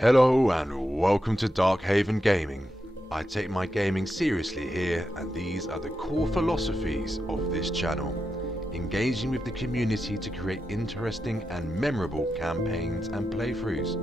Hello and welcome to Darkhaven Gaming. I take my gaming seriously here and these are the core philosophies of this channel. Engaging with the community to create interesting and memorable campaigns and playthroughs.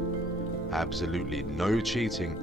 Absolutely no cheating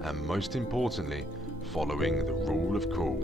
and most importantly following the rule of cool.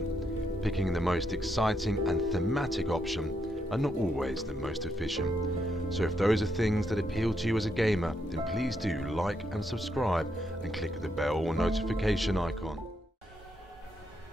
Picking the most exciting and thematic option are not always the most efficient. So if those are things that appeal to you as a gamer, then please do like and subscribe and click the bell or notification icon.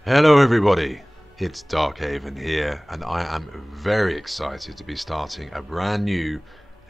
Hello everybody, it's Darkhaven here and I am very excited to be starting a brand new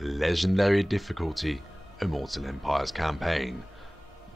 legendary difficulty Immortal Empires campaign.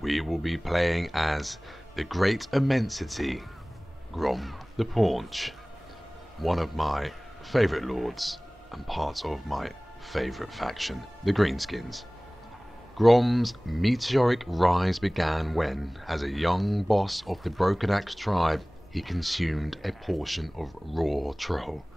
We will be playing as the Great Immensity, Grom the Paunch, one of my favourite lords and part of my favourite faction, the Greenskins. Grom's meteoric rise began when, as a young boss of the Broken Axe tribe, he consumed a portion of raw troll.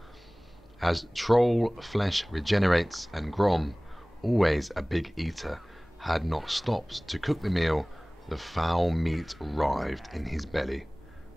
As troll flesh regenerates and Grom, always a big eater, had not stopped to cook the meal, the foul meat writhed in his belly.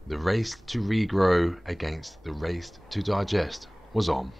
The race to regrow against the race to digest was on.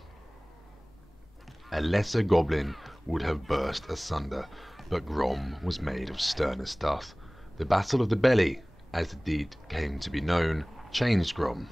A lesser goblin would have burst asunder, but Grom was made of sterner stuff. The Battle of the Belly, as the deed came to be known, changed Grom.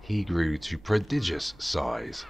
He grew to prodigious size.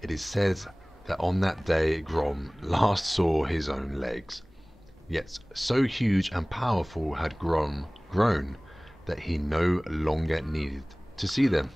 It is said that on that day Grom last saw his own legs. Yet so huge and powerful had Grom grown that he no longer needed to see them,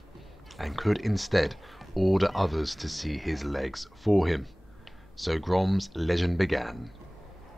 and could instead order others to see his legs for him. So Grom's legend began.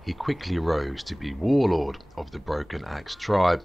He quickly rose to be warlord of the Broken Axe tribe,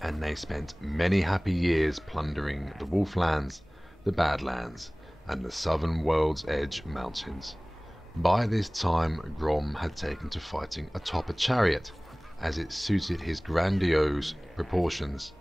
and they spent many happy years plundering the Wolflands, the Badlands, and the southern World's Edge mountains. By this time Grom had taken to fighting atop a chariot, as it suited his grandiose proportions.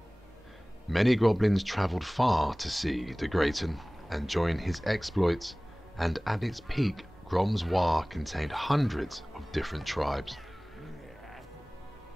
Many goblins travelled far to see the Grayton and join his exploits, and at its peak Grom's War contained hundreds of different tribes.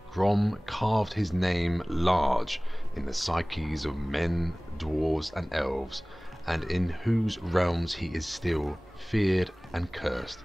Grom carved his name large in the psyches of men, dwarves, and elves, and in whose realms he is still feared and cursed.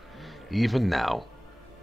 Even now,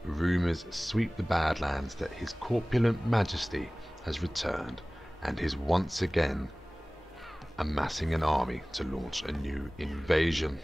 rumours sweep the Badlands that his corpulent majesty has returned and is once again amassing an army to launch a new invasion.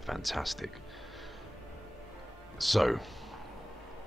Fantastic. So,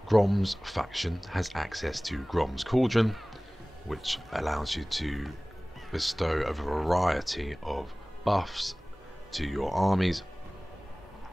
Grom's faction has access to Grom's Cauldron, which allows you to bestow a variety of buffs to your armies.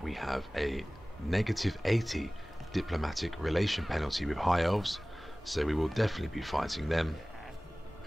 We have a negative 80 diplomatic relation penalty with High Elves, so we will definitely be fighting them.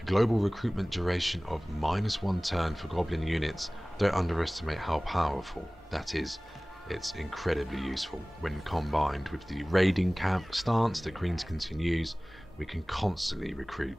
Global recruitment duration of minus one turn for Goblin units. Don't underestimate how powerful that is. It's incredibly useful when combined with the raiding camp stance that Greenskin can use. We can constantly recruit.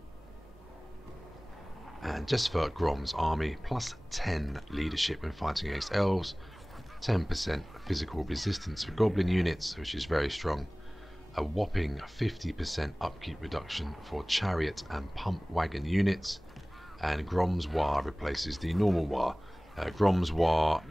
And just for Grom's army, plus 10 leadership when fighting against elves, 10% physical resistance for goblin units, which is very strong, a whopping 50% upkeep reduction for chariot and pump wagon units, and Grom's War replaces the normal War. Uh, Grom's War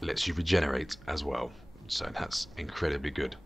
lets you regenerate as well, so that's incredibly good.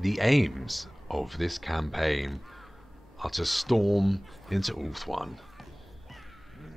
The aims of this campaign are to storm into Ulthuan,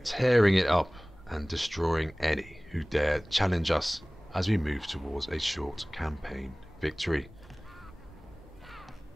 tearing it up and destroying any who dare challenge us as we move towards a short campaign victory.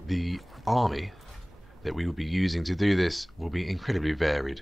The army that we will be using to do this will be incredibly varied.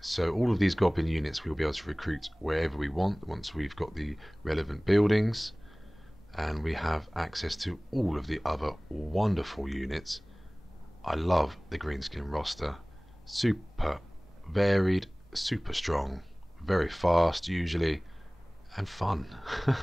So all of these goblin units we'll be able to recruit wherever we want once we've got the relevant buildings and we have access to all of the other wonderful units. I love the Greenskin roster. Super varied, super strong, very fast usually, and fun.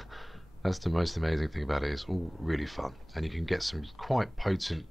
That's the most amazing thing about it. It's all really fun, and you can get some quite potent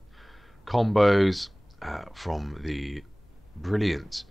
combos uh, from the brilliant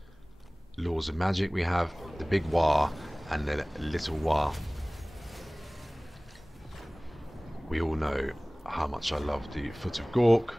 lores of magic we have, the big War and the little War. We all know how much I love the Foot of Gork,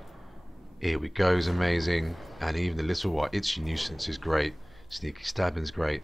Here we go is amazing. And even the little white itchy nuisance is great. Sneaky Stabbing is great.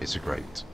It's a great,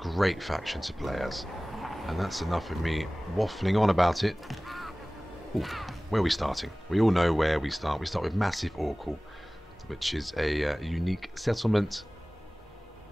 great faction to play as. And that's enough of me waffling on about it. Ooh, where are we starting? We all know where we start. We start with Massif Orcal, which is a uh, unique settlement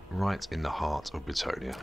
right in the heart of Bretonnia.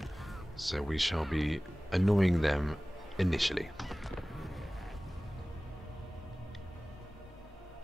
So we shall be annoying them initially.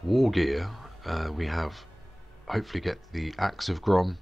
War gear, uh, we have hopefully get the Axe of Grom,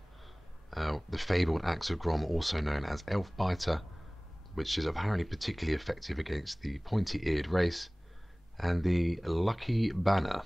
uh, the fabled Axe of Grom, also known as Elf Biter, which is apparently particularly effective against the pointy-eared race, and the Lucky Banner.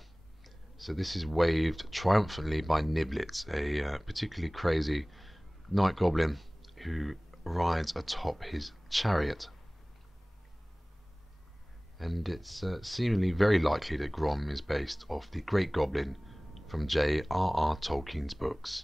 So this is waved triumphantly by Niblet, a uh, particularly crazy Night Goblin who rides atop his chariot. And it's uh, seemingly very likely that Grom is based off the Great Goblin from J.R.R. Tolkien's books.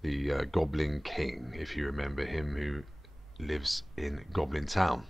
The uh, Goblin King, if you remember him, who lives in Goblin Town.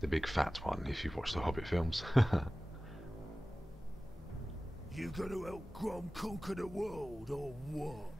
The big fat one, if you've watched the Hobbit films. you gonna help Grom conquer the world, or what?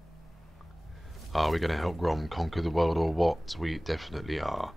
Are we going to help Grom conquer the world or what? We definitely are.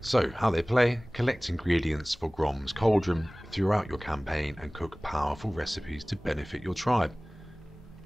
So, how they play, collect ingredients for Grom's cauldron throughout your campaign and cook powerful recipes to benefit your tribe.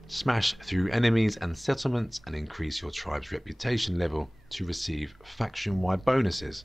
Smash through enemies and settlements and increase your tribe's reputation level to receive faction-wide bonuses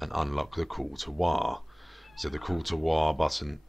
and unlock the Call to War. So the Call to War button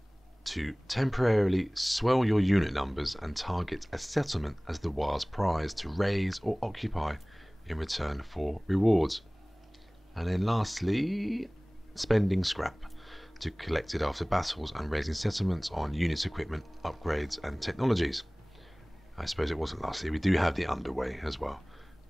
to temporarily swell your unit numbers and target a settlement as the war's prize to raise or occupy in return for rewards. And then lastly, spending scrap to collect it after battles and raising settlements on units, equipment, upgrades and technologies. I suppose it wasn't lastly, we do have the underway as well,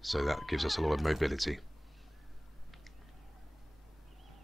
so that gives us a lot of mobility.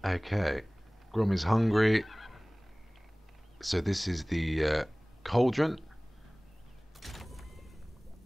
Okay, Grom is hungry, so this is the uh, cauldron.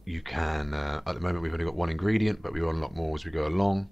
You can, uh, at the moment we've only got one ingredient, but we will unlock more as we go along.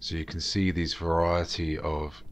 So you can see these variety of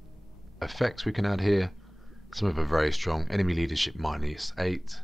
effects we can add here. Some of them are very strong. Enemy leadership minus 8.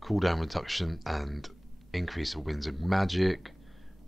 Cooldown reduction and increase of winds of magic.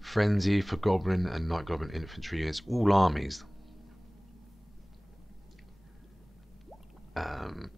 Frenzy for Goblin and Night Goblin infantry units. All armies. Um,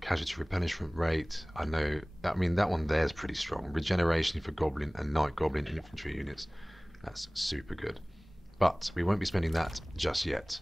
casualty replenishment rate. I know, I mean, that one there is pretty strong. Regeneration for Goblin and Night Goblin infantry units. That's super good. But we won't be spending that just yet.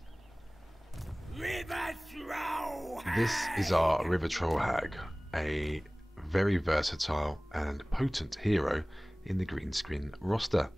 This is our River Troll Hag, a very versatile and potent hero in the Greenskin roster.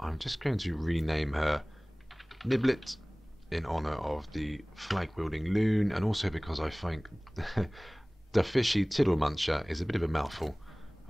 I'm just going to rename her Niblet in honor of the flag-wielding loon, and also because I think the fishy tittle muncher is a bit of a mouthful.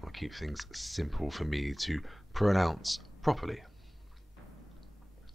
I'll keep things simple for me to pronounce properly.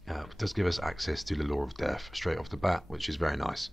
Uh, it does give us access to the Lore of Death straight off the bat, which is very nice.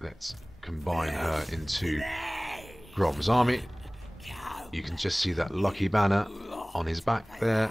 Let's combine her into Grom's army. You can just see that lucky banner on his back there.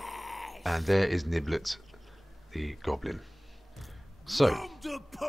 And there is Niblet the Goblin. So,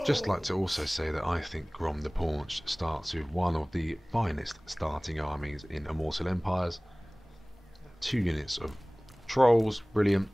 just like to also say that I think Grom the Paunch starts with one of the finest starting armies in Immortal Empires. Two units of trolls, brilliant.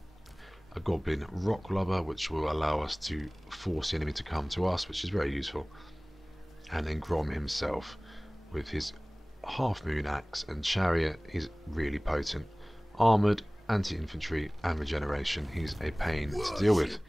A Goblin Rock Lobber, which will allow us to force the enemy to come to us, which is very useful. And then Grom himself, with his Half Moon Axe and Chariot, is really potent. Armoured, anti-infantry and regeneration. He's a pain to deal with.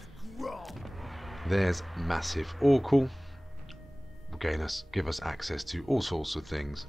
There's Massif Orcal. Will gain us, give us access to all sorts of things.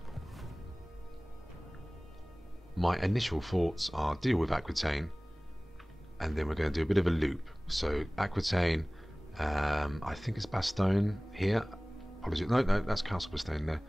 My initial thoughts are deal with Aquitaine, and then we're going to do a bit of a loop. So Aquitaine, um, I think it's Bastogne here. Apologies, no, no, that's Castle Bastogne there.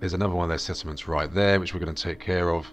There's another one of their settlements right there, which we're going to take care of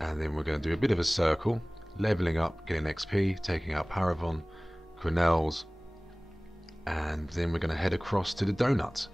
and then we're going to do a bit of a circle leveling up getting XP taking out Parravon Quenelles and then we're going to head across to the donut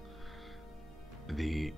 the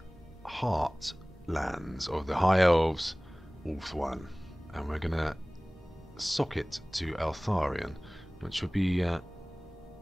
heartlands of the High Elves Ulthuan and we're going to sock it to Eltharion which would be uh,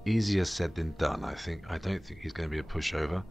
easier said than done. I think I don't think he's going to be a pushover.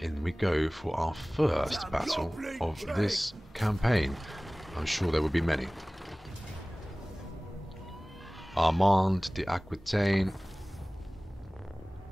In we go for our first battle of this campaign. I'm sure there will be many. Armand de Aquitaine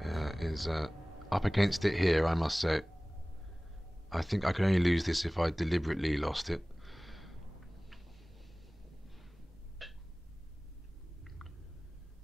uh, is uh, up against it here, I must say. I think I can only lose this if I deliberately lost it.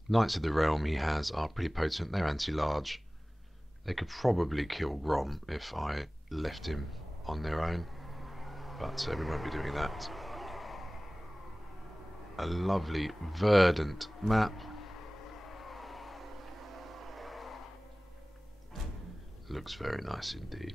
Knights of the Realm he has are pretty potent. They're anti-large. They could probably kill Grom if I left him on their own. But uh, we won't be doing that. A lovely verdant map. Looks very nice indeed.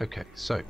Okay, so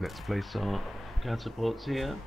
let's place our catapults here.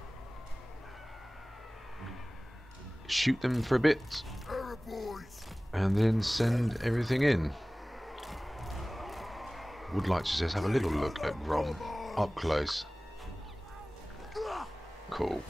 shoot them for a bit, and then send everything in. Would like to just have a little look at Grom up close. Cool.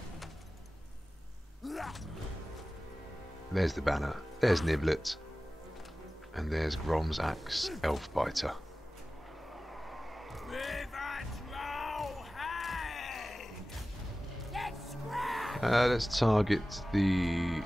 There's the banner. There's Niblet. And there's Grom's axe, Elf Biter. Uh, let's target the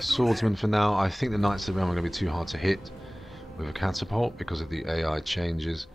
swordsman for now. I think the Knights of the Realm are going to be too hard to hit with a catapult because of the AI changes.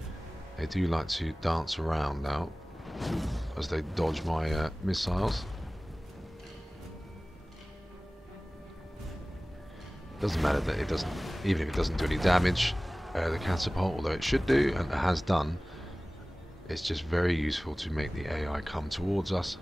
They do like to dance around now as they dodge my uh, missiles. Doesn't matter that it doesn't, even if it doesn't do any damage, uh, the catapult, although it should do, and it has done, it's just very useful to make the AI come towards us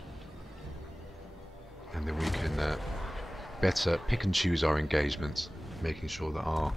and then we can uh, better pick and choose our engagements, making sure that our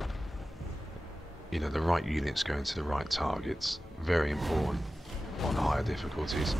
you know the right units go into the right targets. Very important on higher difficulties.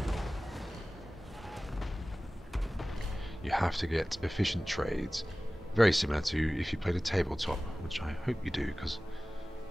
You have to get efficient trades, very similar to if you played a tabletop, which I hope you do, because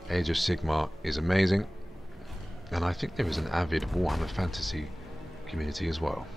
Age of Sigmar is amazing, and I think there is an avid Warhammer Fantasy community as well.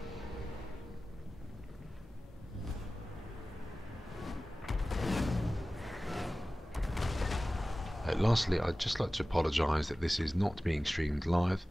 Lastly, I'd just like to apologise that this is not being streamed live.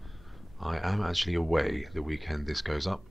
I am actually away the weekend this goes up.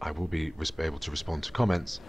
I will be able to respond to comments,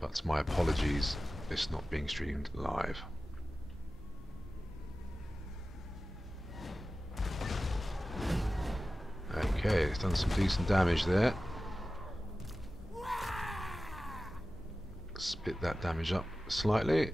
but my apologies, this not being streamed live. Okay, it's done some decent damage there. Split that damage up slightly.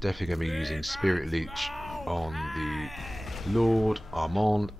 Definitely going to be using Spirit Leech on the Lord Armand.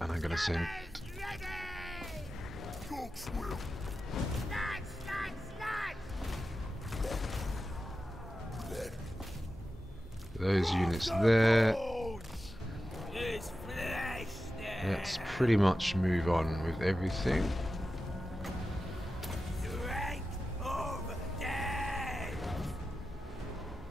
And I'm going to send... Those units there. Let's pretty much move on with everything.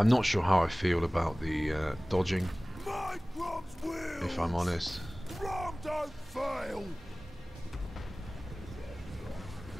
I'm not sure how I feel about the uh, dodging, if I'm honest.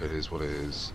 It is what it is.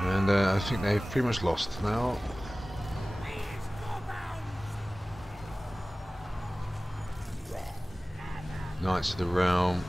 And uh, I think they've pretty much lost now. Knights of the Realm.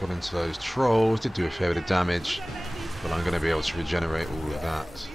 Got into those trolls, did do a fair bit of damage, but I'm going to be able to regenerate all of that.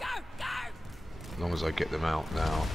As long as I get them out now.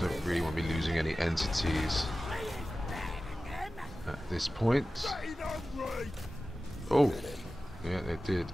Don't really want to be losing any entities at this point. Oh, yeah, they did.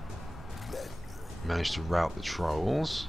Managed to rout the trolls.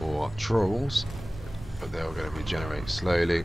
or trolls, but they're going to regenerate slowly.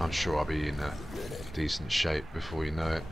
I'm sure I'll be in a decent shape before you know it.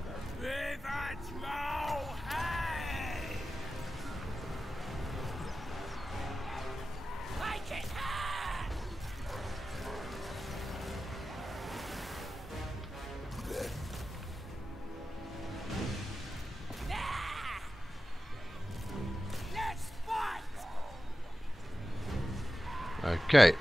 Okay.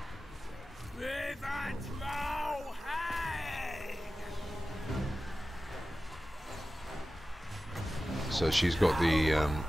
So she's got the um,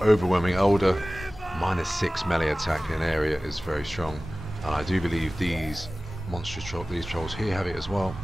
overwhelming older minus six melee attack in area is very strong, and I do believe these monstrous tro these trolls here have it as well.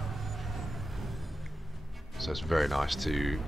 So it's very nice to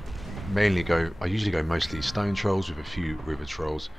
mainly go. I usually go mostly stone trolls with a few river trolls,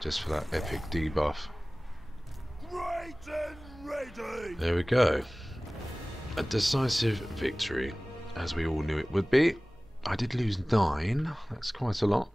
just for that epic debuff. There we go. A decisive victory, as we all knew it would be. I did lose nine. That's quite a lot.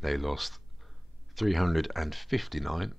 they lost 359.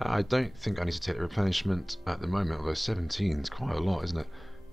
Uh, I don't think I need to take the replenishment at the moment, although 17 is quite a lot, isn't it?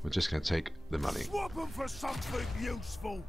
We're just going to take the money. Swap them for something useful.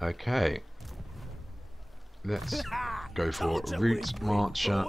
Okay. Let's go for Route Marcher.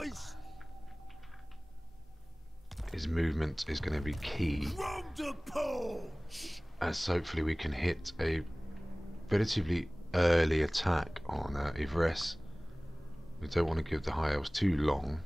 His movement is going to be key. As hopefully we can hit a relatively early attack on uh, Yvresse. We don't want to give the high elves too long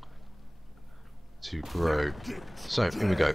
to grow. So, here we go.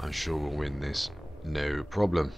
I'm sure we'll win this. No problem.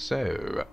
So,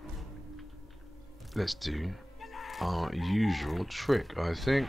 let's do our usual trick, I think.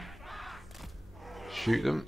Shoot them.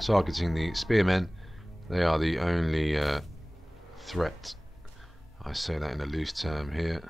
Targeting the spearmen. They are the only uh, threat. I say that in a loose term here.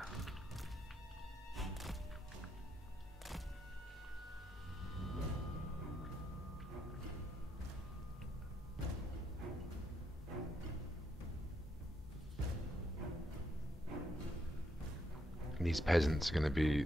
These peasants are going to be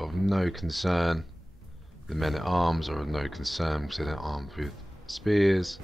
of no concern. The men at arms are of no concern because they're armed with spears.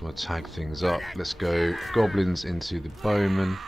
Want to tag things up. Let's go goblins into the bowmen.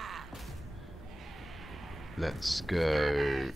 Let's go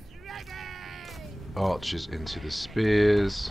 archers into the spears.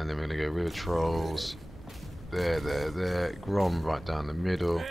And then we're going to go River Trolls. There, there, there. Grom right down the middle.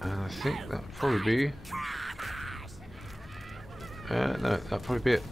And I think that'll probably be... Uh, no, that'll probably be it.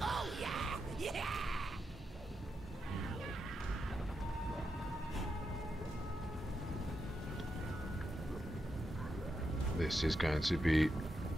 This is going to be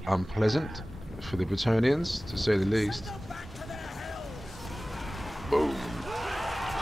unpleasant for the Bretonnians, to say the least.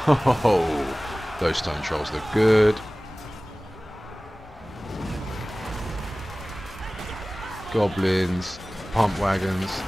Oh, those stone trolls look good. Goblins, pump wagons.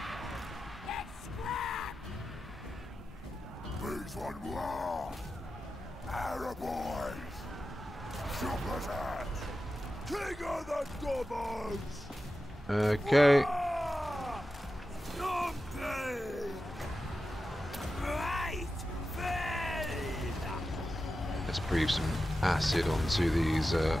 Acid onto these uh,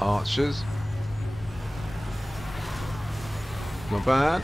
archers. Not bad.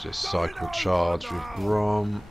Just cycle charge with Grom.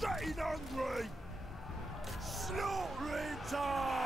Getting hungry! Slaughtering time!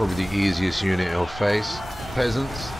Probably the easiest unit he'll face. Peasants.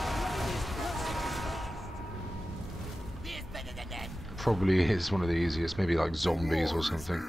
Probably is one of the easiest, maybe like zombies or something.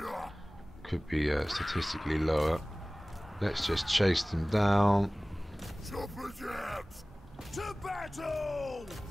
Could be uh, statistically lower. Let's just chase them down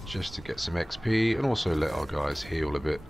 just to get some XP and also let our guys heal a bit.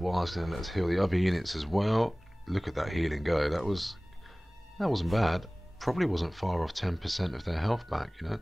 Wire's going to let us heal the other units as well. Look at that healing go. That was that wasn't bad. Probably wasn't far off 10% of their health back, you know.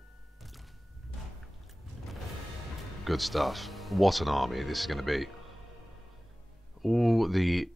Good stuff. What an army this is going to be. All the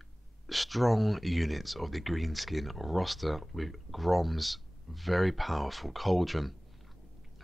strong units of the Greenskin roster with Grom's very powerful cauldron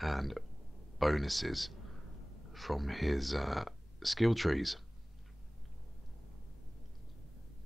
and bonuses from his uh, skill trees.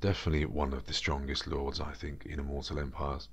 Definitely one of the strongest lords, I think, in Immortal Empires.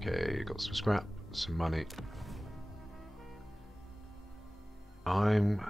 Okay, got some scrap, some money. I'm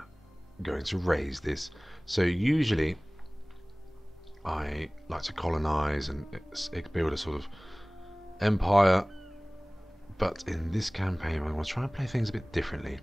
going to raise this. So usually I like to colonize and s- eh, build a sort of empire but in this campaign I'm going to try and play things a bit differently.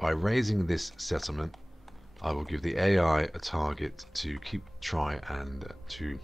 By raising this settlement I will give the AI a target to keep try and to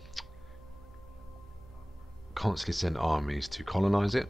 constantly send armies to colonize it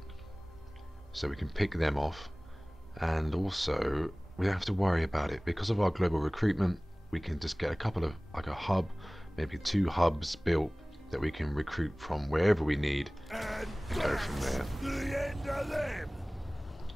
so we can pick them off and also we don't have to worry about it because of our global recruitment we can just get a couple of like a hub maybe two hubs built that we can recruit from wherever we need And go from there the end of them!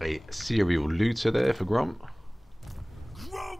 a serial looter there for Grump Grom to pull!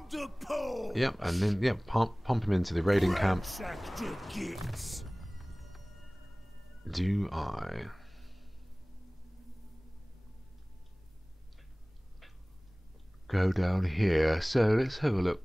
Yep and then yeah pump, pump him into the raiding camp. Ransack to gits! do I? Go down here. So let's have a look.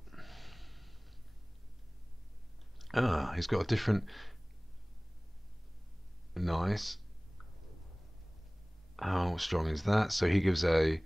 Ah he's got a different nice. How strong is that? So he gives a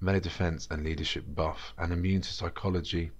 melee defense and leadership buff and immune to psychology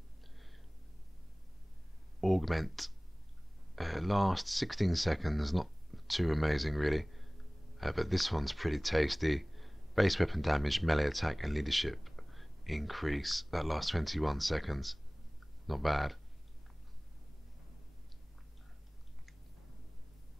augment. Uh, last 16 seconds not too amazing really. Uh, but this one's pretty tasty. Base weapon damage melee attack and leadership increase. That lasts 21 seconds. Not bad.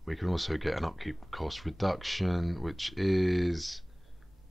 We can also get an upkeep cost reduction which is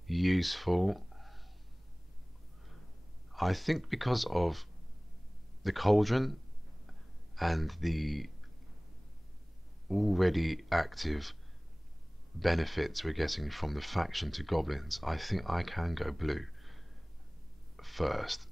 useful I think because of the cauldron and the already active benefits we're getting from the faction to goblins, I think I can go blue first.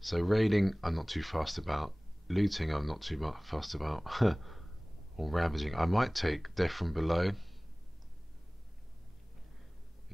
So raiding, I'm not too fussed about. Looting, I'm not too fussed about. or ravaging, I might take death from below.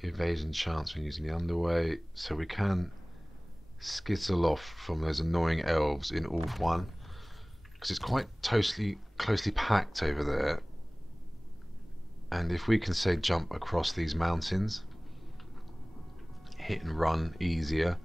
Evasion chance when using the underway, so we can skittle off from those annoying elves in Ulthuan because it's quite closely closely packed over there. And if we can say jump across these mountains hit and run easier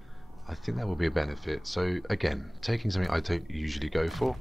I think that will be a benefit. So again taking something I don't usually go for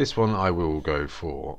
this one I will go for.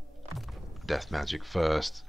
Death magic first.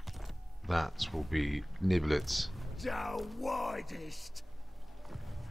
That will be Niblet's The widest!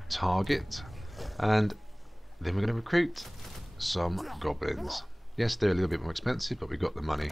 target and then we're going to recruit some goblins. Yes, they're a little bit more expensive, but we got the money.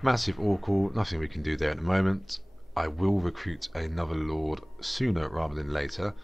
Massif Orcal, nothing we can do there at the moment. I will recruit another lord sooner rather than later,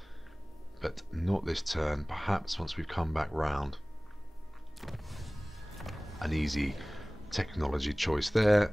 but not this turn. Perhaps once we've come back round. An easy technology choice there.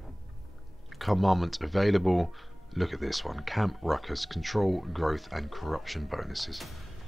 Commandment available. Look at this one. Camp Ruckus. Control, growth and corruption bonuses.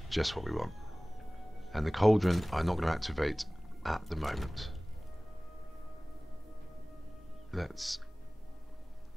Just what we want. And the Cauldron I'm not going to activate at the moment. Let's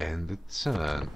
end the turn.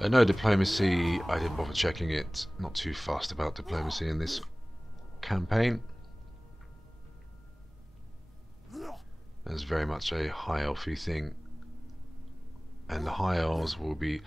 Uh, no diplomacy, I didn't bother checking it. Not too fast about diplomacy in this campaign. There's very much a high elfy thing. And the high elves will be,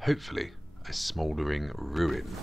hopefully, a smouldering ruin.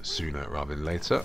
Sooner rather than later.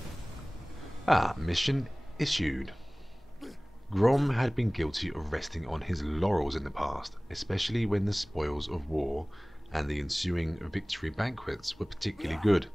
Ah, mission issued. Grom had been guilty of resting on his laurels in the past, especially when the spoils of war and the ensuing victory banquets were particularly good.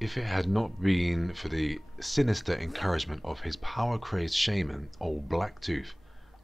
If it had not been for the sinister encouragement of his power-crazed shaman, old Blacktooth,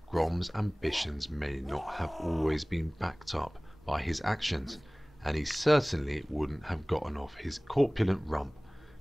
Grom's ambitions may not have always been backed up by his actions, and he certainly wouldn't have gotten off his corpulent rump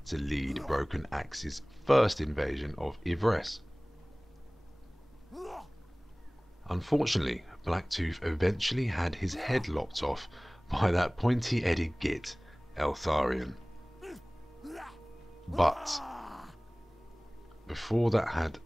to lead Broken Axe's first invasion of Yvresse. Unfortunately, Blacktooth eventually had his head lopped off by that pointy-headed git, Eltharion. But before that had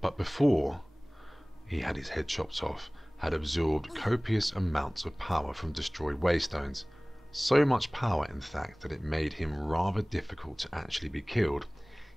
but before he had his head chopped off, had absorbed copious amounts of power from destroyed waystones. So much power, in fact, that it made him rather difficult to actually be killed,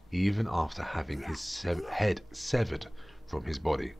even after having his sev head severed from his body.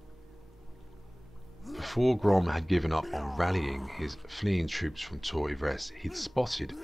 Before Grom had given up on rallying his fleeing troops from Tor Yvresse, he'd spotted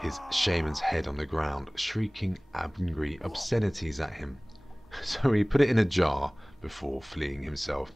his shaman's head on the ground, shrieking angry obscenities at him. So he put it in a jar before fleeing himself.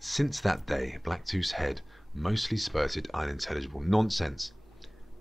Since that day, Blacktooth's head mostly spurted unintelligible nonsense.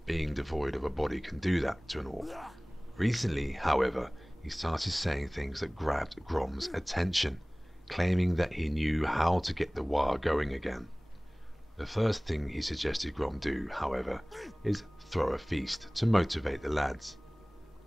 Being devoid of a body can do that to an orc. Recently, however, he started saying things that grabbed Grom's attention claiming that he knew how to get the war going again. The first thing he suggested Grom do, however, is throw a feast to motivate the lads.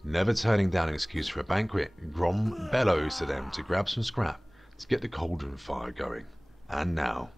Never turning down an excuse for a banquet, Grom bellows to them to grab some scrap to get the cauldron fire going. And now.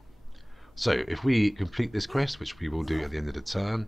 So, if we complete this quest, which we will do at the end of the turn,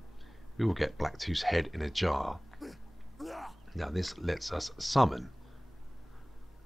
we will get Blacktooth's head in a jar. Now this lets us summon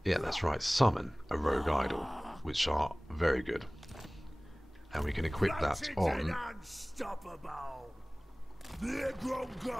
yeah, that's right. Summon a rogue idol, which are very good. And we can equip that on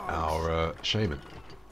our uh, shaman.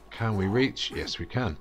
Can we reach? Yes, we can.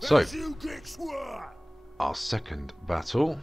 So, our second battle.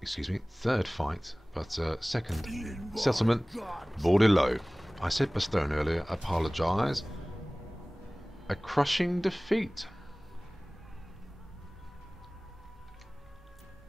Excuse me, third fight, but uh, second settlement, Bordeleaux. I said Bastogne earlier, apologise. A crushing defeat.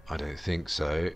I don't think so.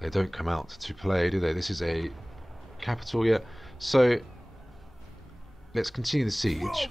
They don't come out to play, do they? This is a capital yet. So, let's continue the siege.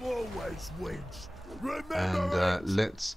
And uh, let's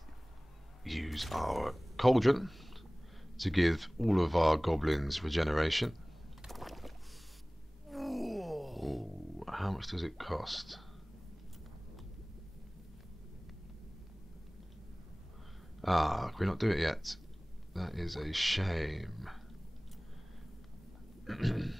use our cauldron to give all of our goblins regeneration. Ooh, how much does it cost? Ah, can we not do it yet? That is a shame.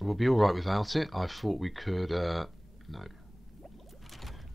we'll be alright without it. I thought we could, uh, no.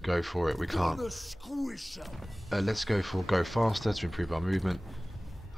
Go for it, we can't. Uh, let's go for go faster to improve our movement.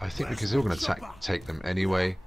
I think because they're all going to take them anyway.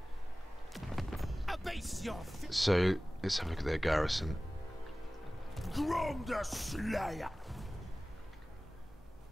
So, let's have a look at their garrison.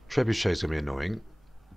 Trebuchet is going to be annoying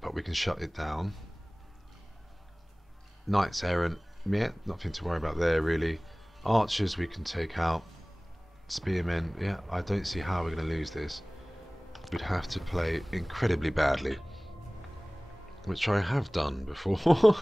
but we can shut it down. Knights errant, yeah, nothing to worry about there really. Archers we can take out. Spearmen, yeah, I don't see how we're going to lose this. We'd have to play incredibly badly. Which I have done before.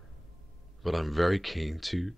but I'm very keen to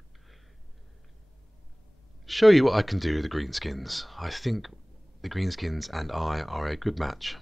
show you what I can do with the Greenskins. I think the Greenskins and I are a good match.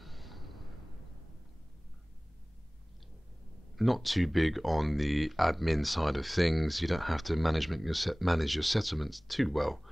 not too big on the admin side of things. You don't have to management your manage your settlements too well.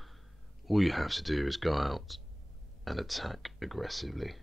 All you have to do is go out and attack aggressively.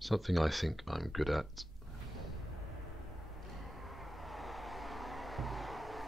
Something I think I'm good at.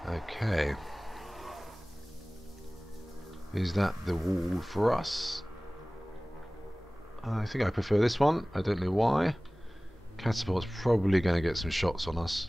Okay. Is that the wall for us? I think I prefer this one. I don't know why. Catapult's probably going to get some shots on us.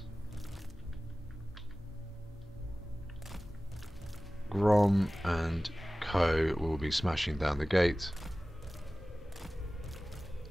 Grom and Co will be smashing down the gate.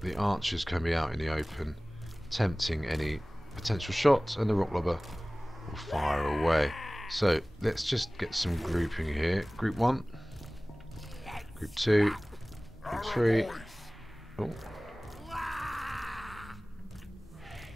The archers can be out in the open, tempting any potential shots, and the rock lobber will fire away. So let's just get some grouping here. Group one, group two, group three, oh.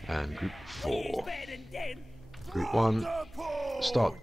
and group four. Group one, start.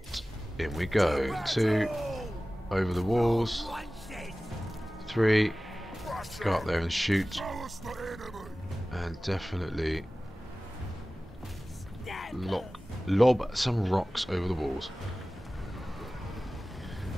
In we go. Two, over the walls. Three, go up there and shoot. And definitely lock, lob some rocks over the walls.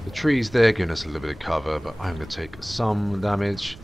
The trees there giving us a little bit of cover, but I'm going to take some damage.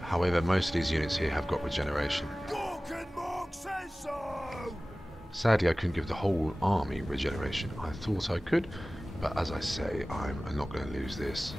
However, most of these units here have got regeneration. Sadly, I couldn't give the whole army regeneration. I thought I could, but as I say, I'm not going to lose this.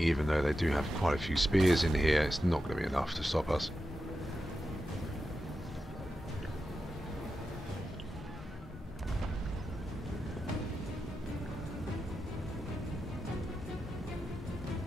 Even though they do have quite a few spears in here, it's not going to be enough to stop us.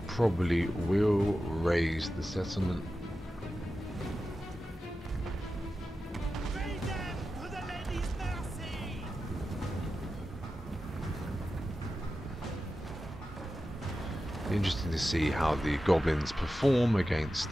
Probably will raze the settlement see how the goblins perform against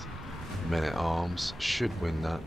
men at arms. Should win that.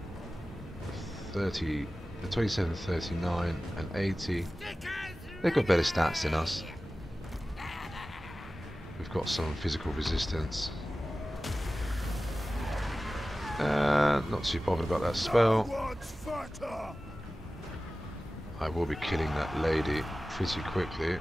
30, 27, 39, and 80. They've got better stats than us. We've got some physical resistance. Uh, not too bothered about that spell. I will be killing that lady pretty quickly.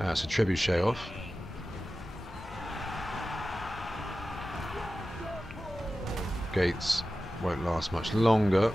Uh, so trebuchet off. Gates won't last much longer.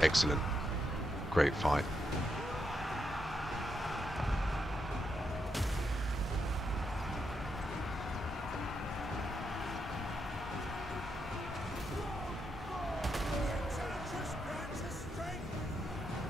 Excellent. Great fight.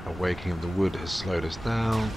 Awakening of the wood has slowed us down.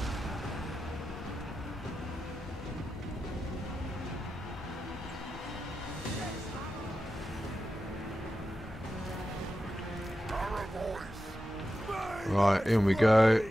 Right, in we go.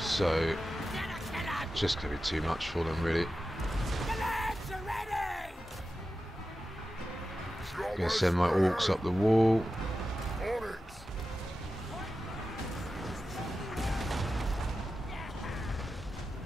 So, just going to be too much for them, really. Gonna send my orcs up the wall.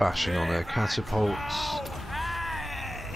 Bashing on their catapults.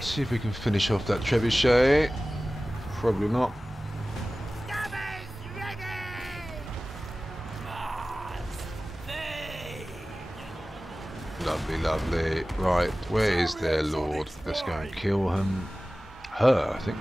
See if we can finish off that trebuchet. Probably not. Lovely, lovely. Right, where is their lord? Let's go and kill him. Her, I think.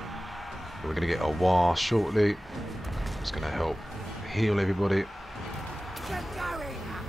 We're going to get a Waaagh shortly. It's going to help heal everybody.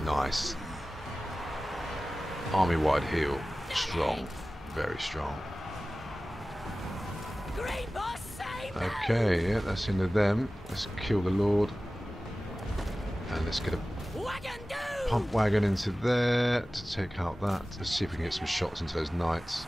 Nice. Army-wide heal. Strong. Very strong. Okay, yeah, that's into them. Let's kill the Lord. And let's get a pump wagon into there to take out that. Let's see if we can get some shots into those knights.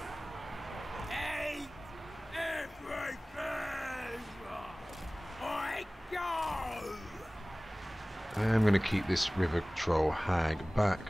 I am going to keep this river troll hag back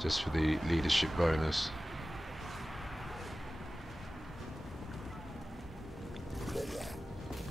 just for the leadership bonus.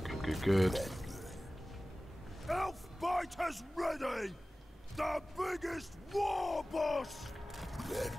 Good, good, good. Elf biters ready. The biggest war boss! Let's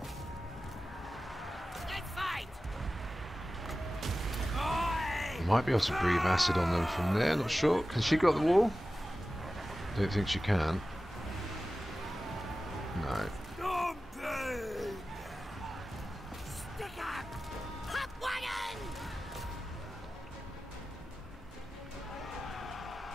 fight! Might be able to breathe acid on them from there, not sure. Can she go up the wall? Don't think she can. No.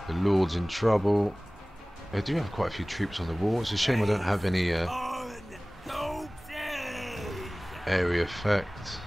The Lord's in trouble. I do have quite a few troops on the wall. It's a shame I don't have any uh, area effect.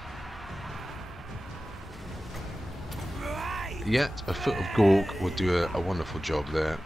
Yet, a foot of Gork would do a, a wonderful job there.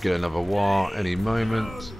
Should get another Waaagh any moment. Speed!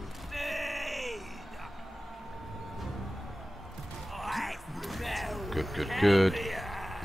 I smell Good, good, good.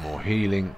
More healing.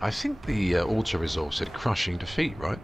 I think the uh, auto resolve said crushing defeat, right?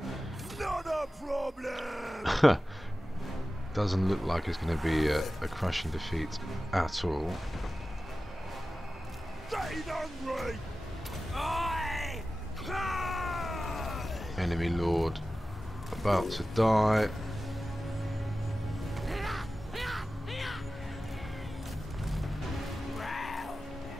not a problem! Doesn't look like it's going to be a, a crushing defeat at all. Enemy lord about to die.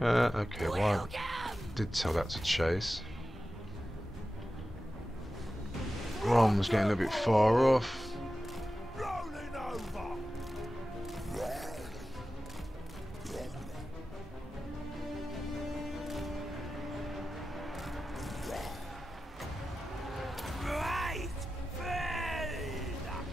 Uh, okay, well, I did tell that to chase. Grom's getting a bit far off.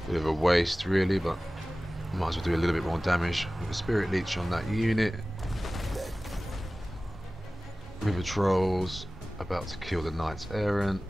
Bit of a waste, really, but might as well do a little bit more damage with a Spirit Leech on that unit. River Trolls about to kill the Knights Errant.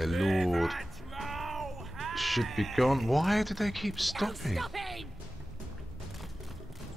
Their Lord should be gone. Why do they keep stopping?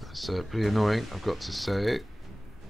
That's uh, pretty annoying, I've got to say.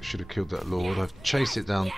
Should have killed that Lord. I've chased it down.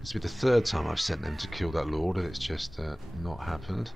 This will be the third time I've sent them to kill that Lord, and it's just uh, not happened.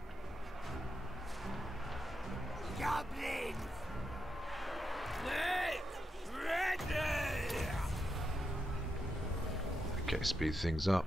Okay, speed things up.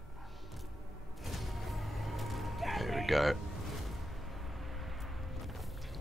Go.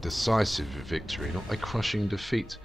Decisive victory, not a crushing defeat.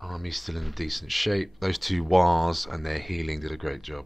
Army still in decent shape. Those two Waaaghs and their healing did a great job.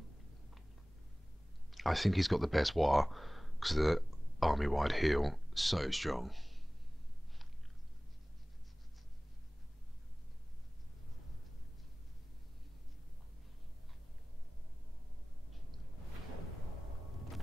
I think he's got the best Waaagh because the army-wide heal so strong.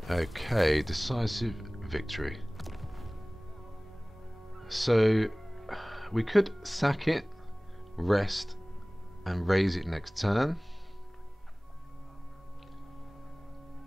Okay, decisive victory. So we could sack it, rest, and raze it next turn.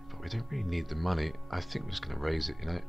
But we don't really need the money. I think we're just going to raze it, you know.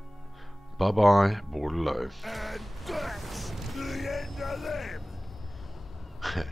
Bye bye, Bordeleaux. And that's the end of them!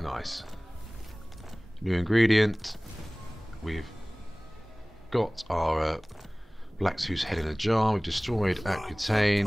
nice. New ingredient. We've got our uh, Black Suit's head in a jar. We've destroyed Aquitaine.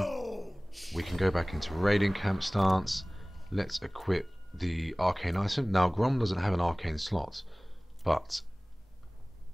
We can go back into raiding camp stance. Let's equip the arcane item. Now Grom doesn't have an arcane slot, but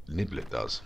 Nibbla does.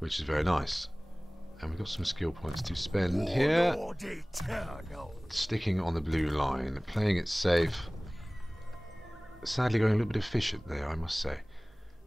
Which is very nice. And we've got some skill points to spend here. Sticking on the blue line, playing it safe. Sadly going a little bit efficient there, I must say.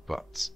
But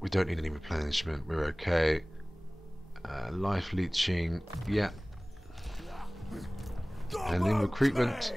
we don't need any replenishment, we're okay. Uh, life leeching, yeah. And in recruitment,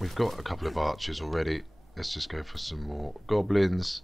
we've got a couple of archers already. Let's just go for some more goblins.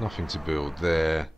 Nothing to build there.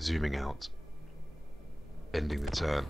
Zooming out. Ending the turn.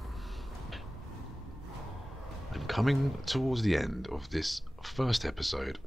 I'm coming towards the end of this first episode.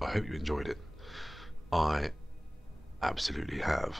I hope you enjoyed it. I absolutely have.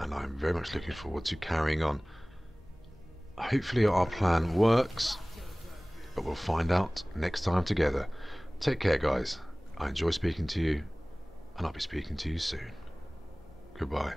And I'm very much looking forward to carrying on. Hopefully, our plan works, but we'll find out next time together. Take care, guys. I enjoy speaking to you, and I'll be speaking to you soon. Goodbye.